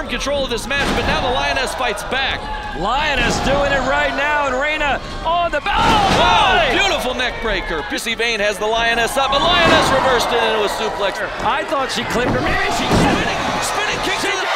firm control of this match, but now the Lioness fights back. Lioness doing it right now, and Reyna on the oh, wow, beautiful neck breaker. Pissy Vane has the Lioness up, but Lioness reversed it into a suplex. I thought she clipped her. Maybe she spinning, spinning kick to the.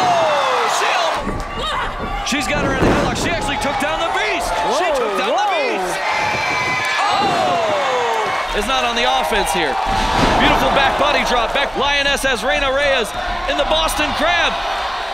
Oh, she. She's got her in a headlock. She actually took down the Beast. Whoa, she took down whoa. the Beast. Oh, is not on the offense here. Beautiful back body drop. Back Lioness has Reyna Reyes in the Boston Crab.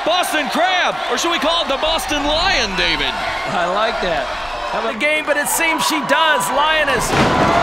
Boston Crab, or should we call it the Boston Lion, David? I like that. Have a game, but it seems she does. Lioness,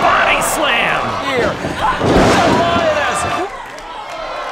body slam here. The Lioness.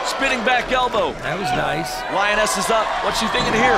Spinning back elbow. That was nice. Lioness is up. What's she thinking here?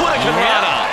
What a Beautiful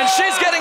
And she's getting